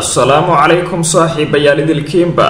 assalaamu calaykum saaxiibayaal idilkiinba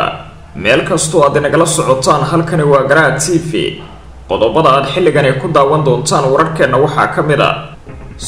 meel kastoo aad inagala socotaan halkani waa garaha t v. Qodobada aad xilligani ku daawan doontaan wararkeenna waxaa ka mid a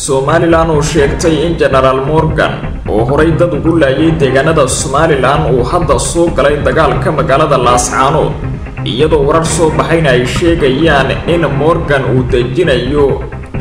somalilan oo sheegtay in genaraal morgan oo horay dad ugu laayay deegaanada somalilan uu hadda soo galay dagaalka magaalada laascaanood iyadoo warar soo baxayna ay sheegayaan in morgan uu dejinayo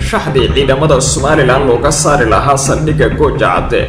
shaxdii ciidamada somalilan looga saari lahaa saldhigga gooja cadde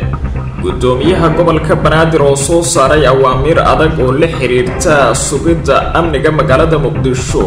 guddoomiyaha gobolka banaadir oo soo saaray awaamiir adag oo la xiriirta sugidda amniga magaalada muqdisho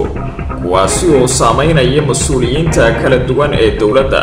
kuwaasi oo saameynaya mas'uuliyiinta kala duwan ee dowladda.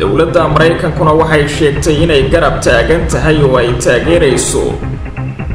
Dowladda maraykankuna waxay sheegtay inay garab taagan tahay oo ay taageerayso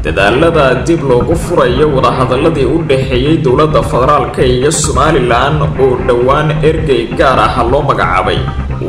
dadaalada dib loogu furayo wadahadaladii u dhexeeyey dowladda federaalka iyo somalilan oo dhowaan ergey gaar ah loo magacaabay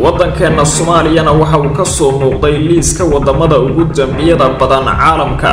waddankeenna soomaaliyana waxa uu ka soo muuqday liiska waddamada ugu dambiyada badan caalamka.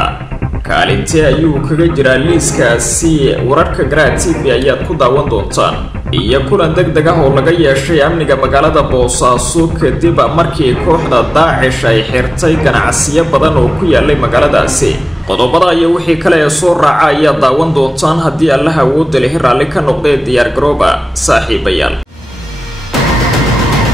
Kaalintee ayuu kaga jiraa liiskaasi wararka garaa t v ayaad ku daawan doontaan iyo kulan deg deg ah oo laga yeeshay amniga magaalada boosaaso kadib markii kooxda daacish ay xirtay ganacsiyo badan oo ku yaalay magaaladaasi. Qodobada iyo wixii kale ee soo raaca ayaad daawan doontaan haddii allaha awoodda lihi raalli ka noqdee diyaar garooba saaxiibayaal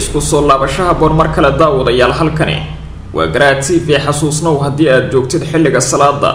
isku soo laabashaha boor mar kale daawadayaal halkani. Waa garaha t v xasuusnow haddii aad joogtid xilliga salaada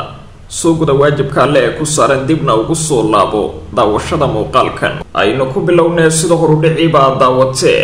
soo guda waajibka alle ee ku saaran dibna ugu soo laabo daawashada muuqaalkan. Aynu ku bilownee sida horudhiciiba aad daawatee.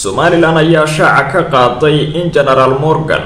Somalilan ayaa shaaca ka qaaday in genaraal morgan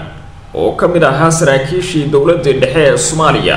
oo ka mid ahaa saraakiishii dowladii dhexe ee soomaaliya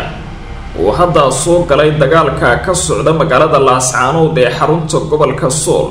uu hadda soo galay dagaalka ka socda magaalada laascaanood ee xarunta gobolka sool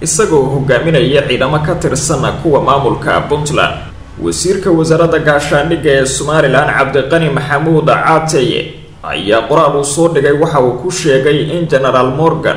isagoo hogaaminaya ciidamo ka tirsan kuwa maamulka puntland. Wasiirka wasaaradda gaashaandhigga ee somalilan cabdiqani maxamuud caateye ayaa qoraal uu soo dhigay waxa uu ku sheegay in genaraal morgan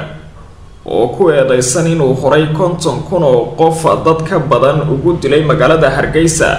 oo ku eedeysan inuu horay konton kun oo qof dad ka badan ugu dilay magaalada hargeysa.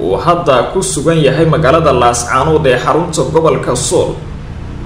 Uu hadda ku sugan yahay magaalada laascaanood ee xarunta gobolka sool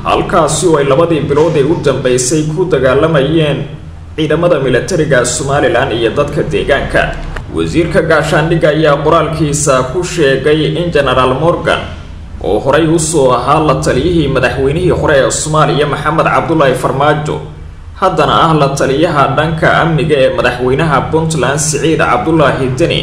halkaasi oo ay labadii bilood ee u dambeysay ku dagaalamayeen ciidamada militariga somalilan iyo dadka deegaanka. Wasiirka gaashaandhigga ayaa qoraalkiisa ku sheegay in genaraal morgan oo horay u soo ahaa la taliyihii madaxweynihii hore ee soomaaliya maxamed cabdulaahi farmaajo. Haddana ah la taliyaha dhanka amniga ee madaxweynaha puntland siciid cabdulaahi deni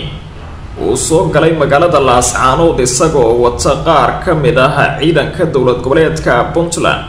uu soo galay magaalada laascaanood isagoo wata qaar ka mid ah ciidanka dowlad goboleedka puntland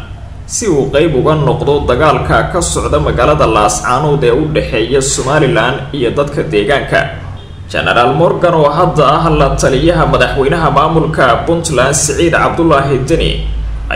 si uu qeyb uga noqdo dagaalka ka socda magaalada laascaanood ee u dhexeeya somalilan iyo dadka deegaanka. Genaraal morgan oo hadda ah la taliyaha madaxweynaha maamulka puntland siciid cabdulaahi deni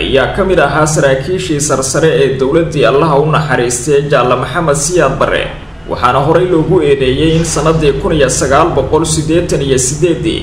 ayaa ka mid ahaa saraakiishii sarsare ee dowladii allaha u naxariistay jaalla maxamed siyaad barre waxaana horey loogu eedeeyey in sanadii kun iyo sagaal boqol siddeetan iyo sideedii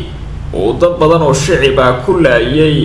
uu dad badan oo shiciba ku laayay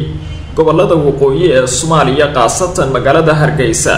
gobollada waqooyi ee soomaaliya khaasatan magaalada hargeysa.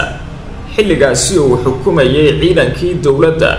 Xilligaasi uu xukumayay ciidankii dowladda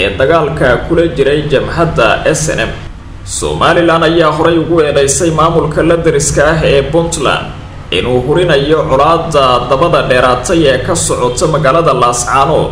ee dagaalka kula jiray jamhadda s n m. Somalilan ayaa horay ugu eedeysay maamulka la dariska ah ee puntland inuu hurinayo colaada dabada dheeraatay ee ka socota magaalada laascaanood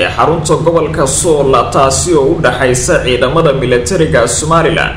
ee xarunta gobolka soola taasi oo u dhaxaysa ciidamada militariga somalilan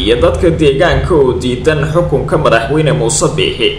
iyo dadka deegaanka oo diidan xukunka madaxweyne muuse biixi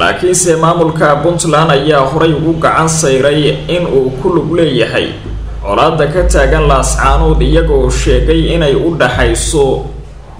laakiinse maamulka puntland ayaa horay ugu gacan sayray in uu ku lug leeyahay. Colaada ka taagan laascaanood iyagoo sheegay inay u dhaxayso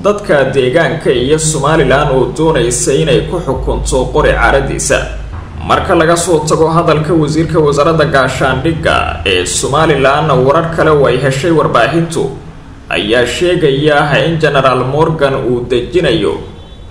dadka deegaanka iyo somalilan oo doonaysa inay ku xukunto qori caaradiisa marka laga soo tago hadalka wasiirka wasaaradda gaashaandhigga ee somalilan warar kale oo ay heshay warbaahintu ayaa sheegaya in genaraal morgan uu dejinayo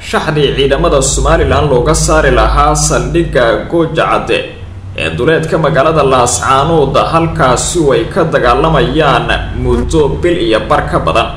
shaxdii ciidamada somalilan looga saari lahaa saldhigga gooja cadde ee duleedka magaalada laascaanood halkaasi ay ka dagaalamayaan muddo bil iyo bar ka badan.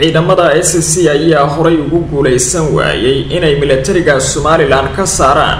Ciidamada s c ayaa horay ugu guulaysan waayey inay militariga somalilan ka saaraan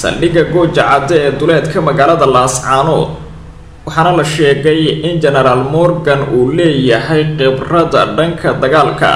saldhigga gooja cadde ee duleedka magaalada laascaanood waxaana la sheegay in genaraal morgan uu leeyahay khibrada dhanka dagaalka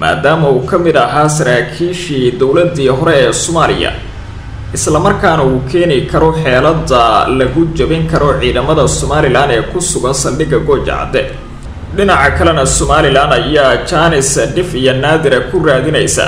maadaama uu ka mid ahaa saraakiishii dowladii hore ee soomaaliya. Islamarkaana uu keeni karo xeelada lagu jabin karo ciidamada somalilan ee ku sugan saldhigga gooja cadde. Dhinaca kalena somalilan ayaa janis dhif iyo naadira ku raadinaysa.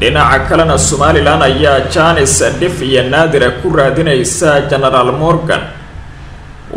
Dhinaca kalena somalilan ayaa janis dhif iyo naadira ku raadinaysa genaraal morgan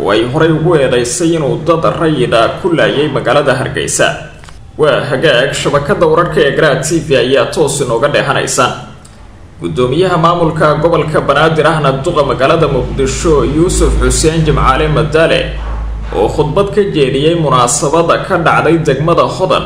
oo ay horey ugu eedeysay inuu dad rayida ku laayay magaalada hargeysa. Waa hagaag shabakada wararka ee garaa t v ayaa toos inooga dheehanaysa. Guddoomiyaha maamulka gobolka banaadir ahna duqa magaalada muqdisho yuusuf xuseen jimcaale madaale oo khudbad ka jeediyey munaasabada ka dhacday degmada hodan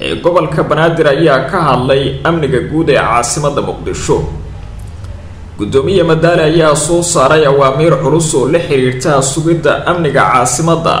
ee gobolka banaadir ayaa ka hadlay amniga guud ee caasimada muqdisho guddoomiye madaale ayaa soo saaray awaamiir culus oo la xiriirta sugidda amniga caasimada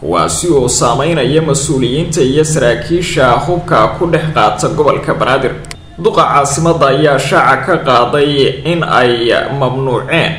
kuwaasi oo saameynaya mas'uuliyiinta iyo saraakiisha hubka ku dhex qaata gobolka banaadir. Duqa caasimada ayaa shaaca ka qaaday in ay mamnuuceen.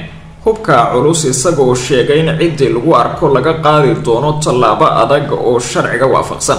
Hubka culus isagoo sheegay in ciddii lagu arko laga qaadi doono tallaabo adag oo sharciga waafaqsan.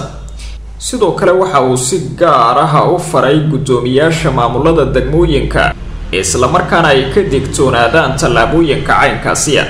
Sidoo kale waxa uu si gaar ah u faray guddoomiyaasha maamulada degmooyinka islamarkaana ay ka digtoonaadaan tallaabooyinka caynkaasiya.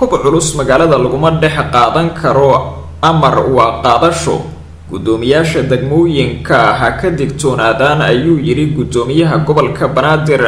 Hub culus magaalada laguma dhex qaadan karo amar waa qaadasho. Guddoomiyaasha degmooyinka ha ka digtoonaadaan ayuu yidhi guddoomiyaha gobolka banaadir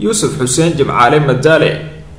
yuusuf xuseen jimcaale madaale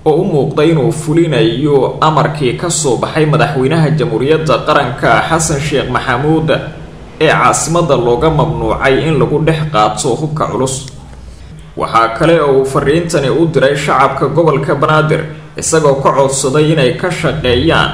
oo u muuqday inuu fulinayo amarkii ka soo baxay madaxweynaha jamhuuriyadda qaranka xasan sheekh maxamuud ee caasimada looga mamnuucay in lagu dhex qaato hubka culus waxaa kale oo uu fariintani u diray shacabka gobolka banaadir isagoo ka codsaday inay ka shaqeeyaan.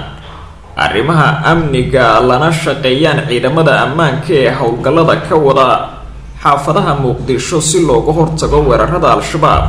Arrimaha amniga lana shaqeeyaan ciidamada ammaanka ee howlgallada ka wada xaafadaha muqdisho si looga hortago weerarada al-shabaab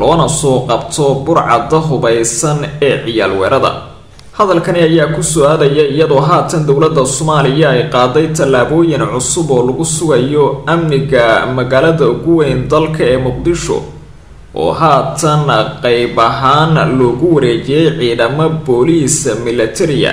loona soo qabto burcadda hubaysan ee ciyaal weerada hadalkani ayaa ku soo aadaya iyadoo haatan dowladda soomaaliya ay qaaday tallaabooyin cusub oo lagu sugayo amniga magaalada ugu weyn dalka ee muqdisho oo haatan qayb ahaan loogu wareejiyey ciidamo booliis militariya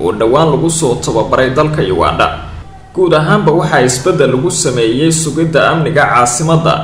oo dhowaan lagu soo tababaray dalka uganda. Guud ahaanba waxaa isbeddel lagu sameeyey sugidda amniga caasimadda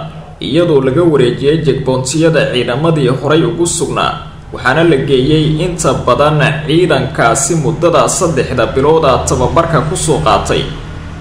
iyadoo laga wareejiyey jegboontiyada ciidamadii horay ugu sugnaa waxaana la geeyey inta badan ciidankaasi muddada saddexda bilooda tababarka ku soo qaatay.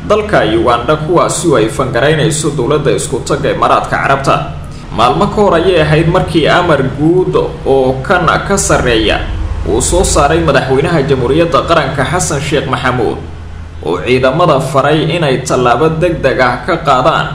Dalka uganda kuwaasi oo ay fangaraynayso dowladda isku-tagga imaaraadka carabta. Maalmo ka hor ayay ahayd markii amar guud oo kan ka sarreeya uu soo saaray madaxweynaha jamhuuriyadda qaranka xasan sheekh maxamuud oo ciidamada faray inay tallaabo deg deg ah ka qaadaan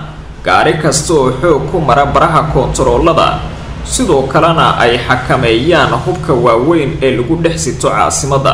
gaari kasta oo xoog ku mara baraha koontaroolada sidoo kalena ay xakameeyaan hubka waaweyn ee lagu dhex sito caasimadda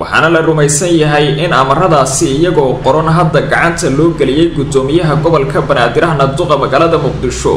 waxaana la rumaysan yahay in amaradaasi iyagoo qoran hadda gacanta loo geliyey guddoomiyaha gobolka banaadirahna duqa magaalada muqdisho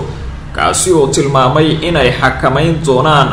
kaasi oo tilmaamay inay xakamayn doonaan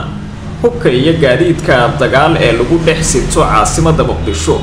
hubka iyo gaadiidka dagaal ee lagu dhex sito caasimadda muqdisho.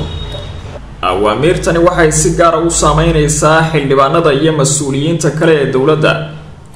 Awaamiirtani waxay si gaara u saameyneysaa xildhibaanada iyo mas'uuliyiinta kale ee dowladda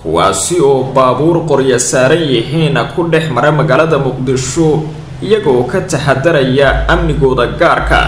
kuwaasi oo baabuur qorya saaran yihiin ku dhex mara magaalada muqdisho iyagoo ka taxadaraya amnigooda gaarka.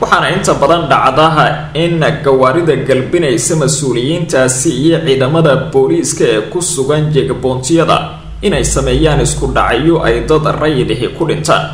Waxaana inta badan dhacdaha in gawaarida galbinaysa mas'uuliyiintaasi iyo ciidamada booliiska ee ku sugan jegboontiyada inay sameeyaan isku dhacyo ay dad rayidihi ku dhintaan.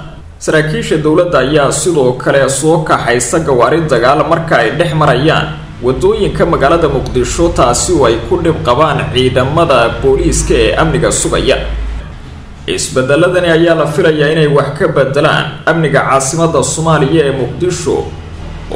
Saraakiisha dowladda ayaa sidoo kale soo kaxaysa gawaari dagaal marka ay dhex marayaan waddooyinka magaalada muqdisho taasi oo ay ku dhib qabaan ciidamada booliiska ee amniga sugaya. Isbedeladani ayaa la filayaa inay wax ka bedelaan amniga caasimadda soomaaliya ee muqdisho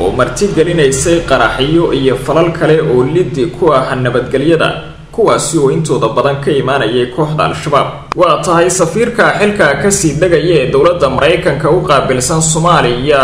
oo martigelinaysay qaraxyo iyo falal kale oo liddi ku ah nabadgelyada kuwaasi oo intooda badan ka imaanayay kooxda al-shabaab. Waa tahay safiirka xilka ka sii degaya ee dowladda maraykanka u qaabilsan soomaaliya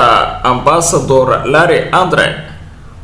ambasador larry andre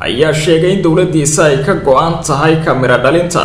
ayaa sheegay in dowladdiisa ay ka go-an tahay kamiro dhalinta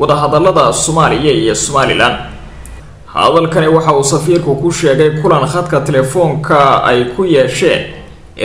wadahadalada soomaaliya iyo somalilan hadalkani waxa uu safiirku ku sheegay kulan khadka telefoonka ay ku yeesheen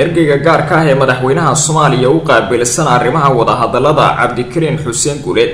ergeyga gaarka ah ee madaxweynaha soomaaliya u qaabilsan arrimaha wadahadalada cabdikariin xuseen guuleed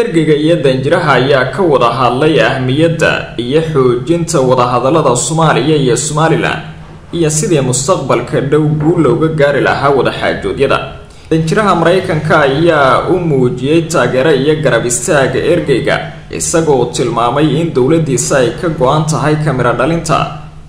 ergeyga iyo danjiraha ayaa ka wada hadlay ahmiyadda iyo xoojinta wadahadalada soomaaliya iyo somalilan iyo sidii mustaqbalka dhow guul looga gaari lahaa wadaxaajoodyada danjiraha maraykanka ayaa u muujiyey taageero iyo garab istaaga ergeyga isagoo tilmaamay in dowladiisa ay ka go-an tahay kamiro dhalinta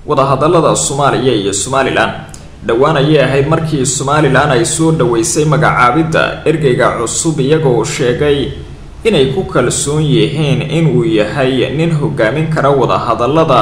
wadahadalada soomaaliya iyo somalilan. Dhowaan ayay ahayd markii somalilan ay soo dhaweysay magacaabidda ergeyga cusub iyagoo sheegay inay ku kalsoon yihiin inuu yahay nin hogaamin kara wadahadalada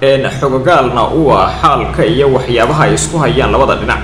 xogogaalna u ah xaalka iyo waxyaabaha ay isku hayaan labada dhinac.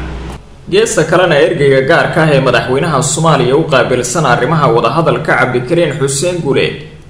Geesta kalena ergeyga gaarka ah ee madaxweynaha soomaaliya u qaabilsan arrimaha wadahadalka cabdikariin xuseen gule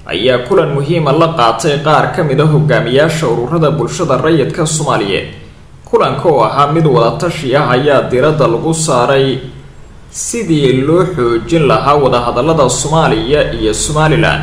ayaa kulan muhiima la qaatay qaar ka mid a hogaamiyaasha ururada bulshada rayidka soomaaliyeed kulanka oo ahaa mid wadatashi ah ayaa diradda lagu saaray sidii loo xoojin lahaa wadahadalada soomaaliya iyo somalilan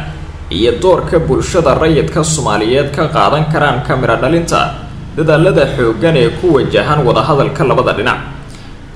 iyo doorka bulshada rayidka soomaaliyeed ka qaadan karaan kamiro dhalinta dadaalada xooggan ee ku wajahan wadahadalka labada dhinac.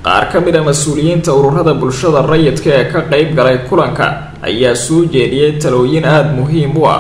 Qaar ka mid a mas'uuliyiinta ururada bulshada rayidka ee ka qeyb galay kulanka ayaa soo jeediyey talooyin aada muhiim u ah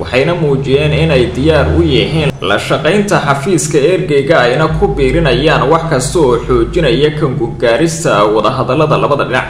waxayna muujiyeen inay diyaar u yihiin la shaqaynta xafiiska ergeyga ayna ku biirinayaan wax kasta oo xoojinaya kangugaarista wadahadalada labada dhinac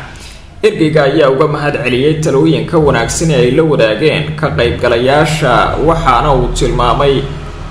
ergeyga ayaa uga mahad celiyey talooyinka wanaagsan ee ay la wadaageen ka qaybgalayaasha waxaana uu tilmaamay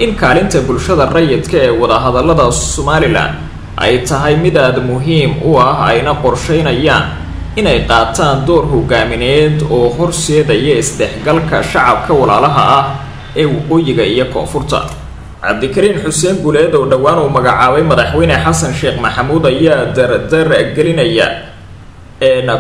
in kaalinta bulshada rayidka ee wadahadalada somalilan ay tahay mid aada muhiim u ah ayna qorsheynayaan inay qaataan door hogaamineed oo horseedaya isdhexgalka shacabka walaalaha ah ee waqooyiga iyo koonfurta. Cabdikariin xuseen guleed oo dhowaan uu magacaabay madaxweyne xasan sheekh maxamuud ayaa dardar gelinaya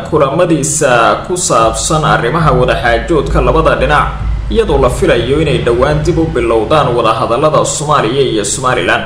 kulamadiisa ku saabsan arrimaha wadaxaajoodka labada dhinac iyadoo la filayo inay dhowaan dib u bilowdaan wadahadalada soomaaliya iyo somalilan.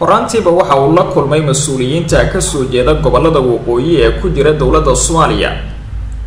Horaantiiba waxa uu la kulmay mas'uuliyiinta ka soo jeeda gobollada waqooyi ee ku jira dowladda soomaaliya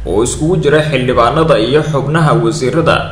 oo iskugu jira xildhibaanada iyo xubnaha wasiirada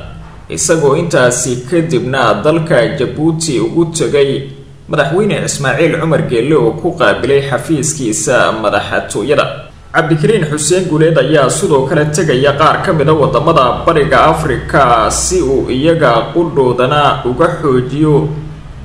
isagoo intaasi kadibna dalka jabuuti ugu tegay madaxweyne ismaaciil cumar geelle oo ku qaabilay xafiiskiisa madaxtooyada cabdikariin xuseen guuleed ayaa sidoo kale tegaya qaar ka mid a waddamada bariga afrika si uu iyaga qudhoodana uga xoojiyo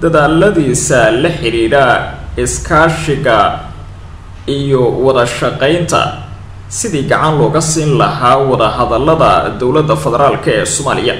dadaaladiisa la xidhiidha iskaashiga iyo wada shaqaynta. Sidii gacan looga siin lahaa wadahadalada dowladda federaalk ee soomaaliya.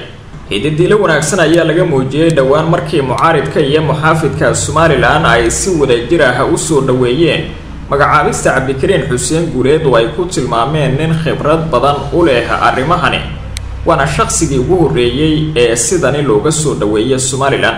Hididiilo wanaagsan ayaa laga muujiyey dhowaan markii mucaaridka iyo muxaafidka somalilan ay si wadajir ah u soo dhaweeyeen magacaabista cabdikariin xuseen guuleed oo ay ku tilmaameen nin khibrad badan u leh arrimahani. Waana shaqsigii ugu horreeyey ee sidani looga soo dhaweeyay somalilan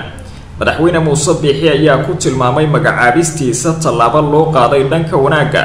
madaxweyne muuse biixi ayaa ku tilmaamay magacaabistiisa tallaabo loo qaaday dhanka wanaagga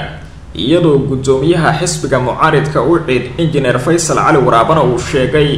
iyadoo guddoomiyaha xisbiga mucaaridka u cid injineer faysal cali waraabana uu sheegay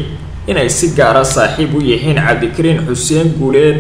inay si gaara saaxiib u yihiin cabdikariin xuseen guuleed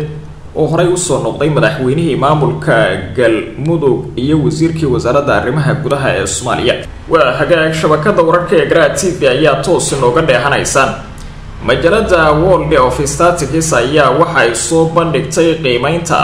oo horey u soo noqday madaxweynihii maamulka galmudug iyo wasiirkii wasaaradda arrimaha gudaha ee soomaaliya. Waa hagaag shabakada wararka ee garaa t v ayaa toos inooga dheehanaysaan. Majalada world of statics ayaa waxay soo bandhigtay qiimeynta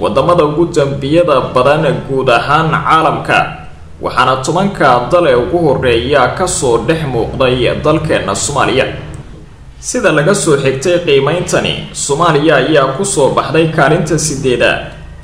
waddamada ugu dambiyada badan guud ahaan caalamka waxaana tobanka dale ugu horreeya ka soo dhex muuqday dalkeena soomaaliya sida laga soo xigtay qiimeyntani soomaaliya ayaa ku soo baxday kaalinta sideedaad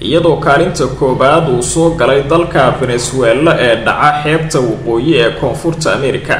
iyadoo kaalinta koowaad uu soo galay dalka venezuela ee dhaca xeebta waqooyi ee koonfurta america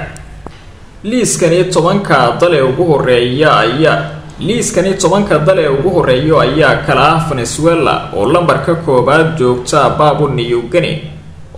liiskani tobanka dale ugu horreeya ayaa liiskani tobanka dale ugu horeeyo ayaa kala ah venezuela oo lambarka koowaad joogta babu guinea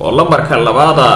oo lambarka labaada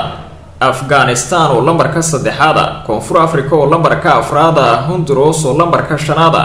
afghanistan oo lambarka saddexaada koonfur africa oo lambarka afraada honduros oo lambarka shanaada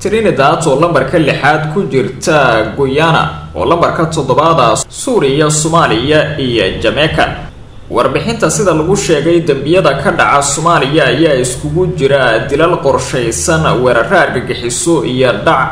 trinidad oo lambarka lixaad ku jirta guyana oo lambarka toddobaada suuriya soomaaliya iyo jamaica. Warbixinta sida lagu sheegay dembiyada ka dhaca soomaaliya ayaa iskugu jira dilal qorshaysan weeraro argagixiso iyo dhac.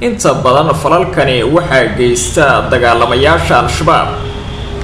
Inta badan falalkani waxaa geysta dagaalamayaasha al-shabaab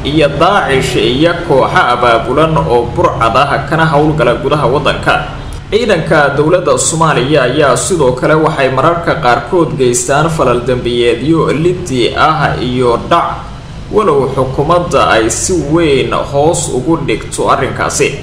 iyo daacish iyo kooxo abaabulan oo burcad ah kana howlgala gudaha waddanka. Ciidanka dowladda soomaaliya ayaa sidoo kale waxay mararka qaarkood geystaan falal dembiyeedyo liddi ah iyo dhac. Walow xukuumadda ay si weyn hoos ugu dhigto arrinkaasi.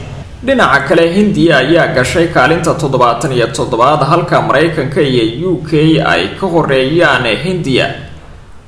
Dhinaca kale hindiya ayaa gashay kaalinta toddobaatan iyo toddobaad halka maraykanka iyo u k ay ka horeeyaan hindiya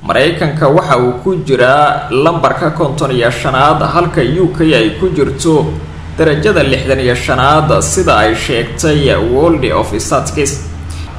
maraykanka waxa uu ku jiraa lambarka konton iyo shanaad halka u k ay ku jirto darajada lixdan iyo shanaad sida ay sheegtay world of statics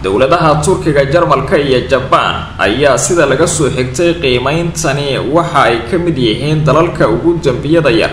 dowladaha turkiga jarmalka iyo jabaan ayaa sida laga soo xigtay qiimeyntani waxa ay ka mid yihiin dalalka ugu dembiyada yar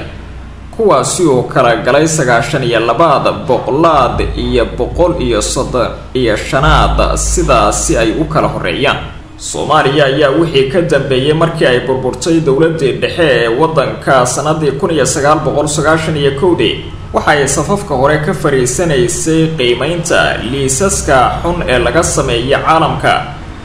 kuwaasi oo kala galay sagaashan iyo labaad boqolaad iyo boqol iyo soddon iyo shanaad sidaasi ay u kala horeeyaan soomaaliya ayaa wixii ka dambeeyey markii ay burburtay dowladii dhexe ee waddanka sanadii kun iyo sagaal boqol sagaashan iyo kowdii. Waxa ay safafka hore ka fariisanaysay qiimeynta liisaska xun ee laga sameeyay caalamka.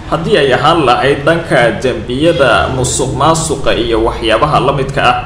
Haddii ay ahaan lahayd dhanka dembiyada musuq maasuqa iyo waxyaabaha la midka ah.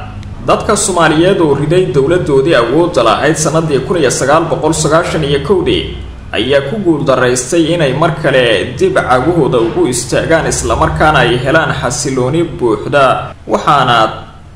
Dadka soomaaliyeed oo riday dowladoodii awoodda lahayd sanadii kun iyo sagaal boqol sagaashan iyo kowdii ayaa ku guuldaraystay inay mar kale dib cagahooda ugu istaagaan islamarkaana ay helaan xasilooni buuxda. Waxaana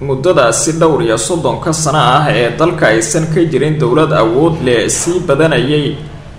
muddadaasi dhowr iyo soddonka sano ah ee dalka aysan ka jirin dowlad awood leh sii badanayay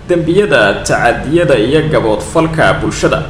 dembiyada tacadiyada iyo gaboodfalka bulshada.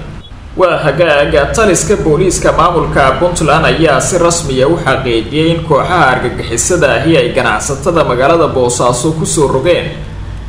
Waa hagaaga taliska booliiska maamulka puntland ayaa si rasmiya u xaqiijiyay in kooxaha argagixisada ahi ay ganacsatada magaalada boosaaso ku soo rogeen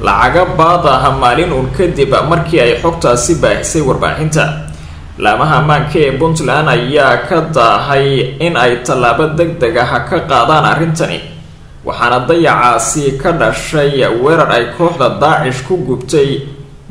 lacaga baad ah maalin uun kadib markii ay xogtaasi baahisay warbaahinta. Laamaha ammaanka ee puntland ayaa ka daahay in ay tallaabo deg deg ah ka qaadaan arrintani waxaana dayacaasi ka dhashay weerar ay kooxda daacish ku gubtay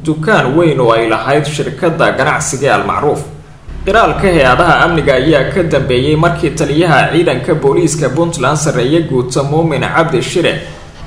dukaan weyn oo ay lahayd shirkadda ganacsiga ee almacruuf. Qiraalka hay'adaha amniga ayaa ka dambeeyey markii taliyaha ciidanka booliiska puntland sarreeye guuta muumin cabdi shire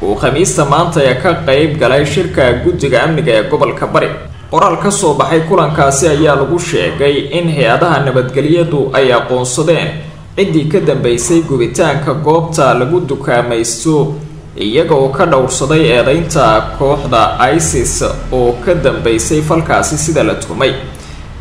uu khamiista maanta ee ka qeyb galay shirka guddiga amniga ee gobolka bari. Qoraal ka soo baxay kulankaasi ayaa lagu sheegay in hay'adaha nabadgelyadu ay aqoonsadeen. Ciddii ka dambeysay gubitaanka goobta lagu dukaamaysto iyaga oo ka dhowrsaday eedeynta kooxda isis oo ka dambeysay falkaasi sida la tuhmay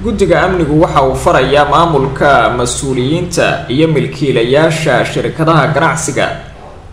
guddiga amnigu waxa uu farayaa maamulka mas'uuliyiinta iyo milkiilayaasha shirkadaha ganacsiga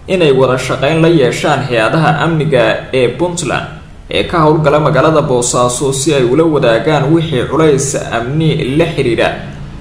inay wada shaqeyn la yeeshaan hay'adaha amniga ee puntland ee ka howlgala magaalada boosaaso si ay ula wadaagaan wixii culays amni la xidhiidha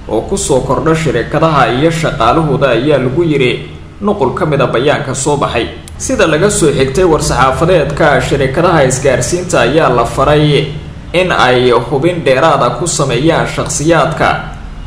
oo ku soo kordha shirkadaha iyo shaqaalahooda ayaa lagu yiri nuqul ka mida bayaanka soo baxay. Sida laga soo xigtay war-saxaafadeedka shirkadaha isgaarsiinta ayaa la faray in ay hubin dheeraada ku sameeyaan shakhsiyaadka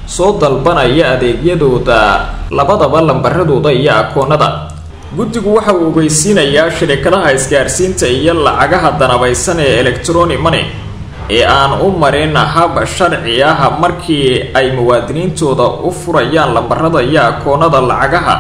soo dalbanaya adeegyadooda labadaba lambaradooda iyo akoonada guddigu waxa uu ogeysiinayaa shirkadaha isgaarsiinta iyo lacagaha danabaysan ee electronic money ee aan u marin hab sharci ah markii ay muwaadiniintooda u furayaan lambarada iyo akoonada lacagaha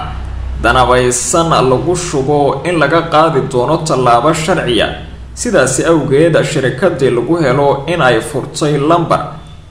danabaysan lagu shubo in laga qaadi doono tallaabo sharciya sidaasi awgeed shirkadii lagu helo in ay furtay lambar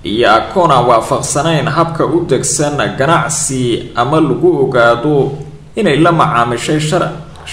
iyo akoon aan waafaqsanayn habka u degsan ganacsi ama lagu ogaado inay la macaamishay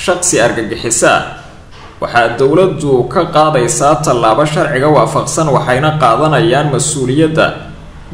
shaqsi argagixisaa waxaa dowladdu ka qaadaysaa tallaabo sharciga waafaqsan waxayna qaadanayaan mas'uuliyadda.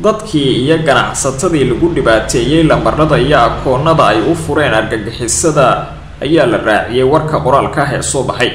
Dadkii iyo ganacsatadii lagu dhibaateeyey lambarada iyo akoonada ay u fureen argagixisada ayaa la raaciyey warka qoraalka ah ee soo baxay.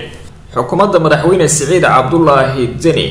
Xukuumadda madaxweyne siciid cabdulaahi deni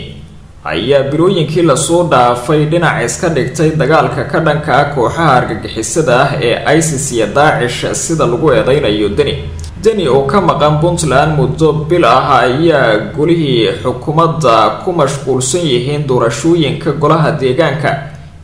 ayaa bilooyinkii la soo dhaafay dhinac iska dhigtay dagaalka ka dhanka ah kooxaha argagixisada ah ee isis iyo daacish sida lagu eedeynayo deni. Deni oo ka maqan puntland muddo bil ah ayaa golihii xukuumadda ku mashquulsan yihiin doorashooyinka golaha deegaanka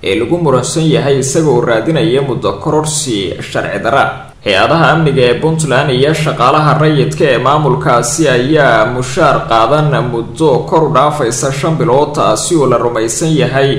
ee lagu muransan yahay isagoo raadinaya muddo kororsi sharci dara hay'adaha amniga ee puntland iyo shaqaalaha rayidka ee maamulkaasi ayaa mushaar qaadan muddo kor u dhaafaysa shan bilood taasi oo la rumaysan yahay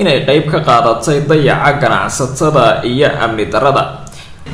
inay qeyb ka qaadatay dayaca ganacsatada iyo amni darada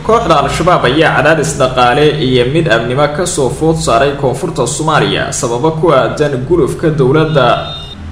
kooxda al-shabaab ayaa cadaadis dhaqaale iyo mid amnimo ka soo food saaray koonfurta soomaaliya sababo ku aadan gulufka dowladda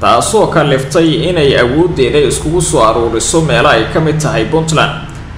taasoo ka liftay inay awoodeeda iskugu soo aruuriso meelo ay ka mid tahay puntland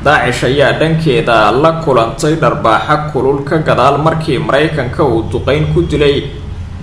daacish ayaa dhankeeda la kulantay dharbaaxa kulul ka gadaal markii maraykanka uu duqeyn ku dilay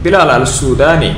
bilaal al suudaani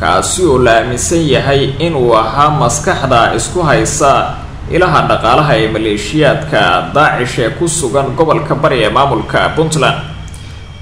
kaasi oo la aaminsan yahay inuu ahaa maskaxda isku haysa ilaha dhaqaalaha ee maleeshiyaadka daacish ee ku sugan gobolka bari ee maamulka puntland.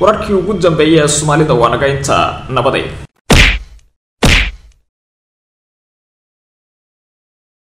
Wararkii ugu dambeeyay ee soomaalida waa naga inta nabaday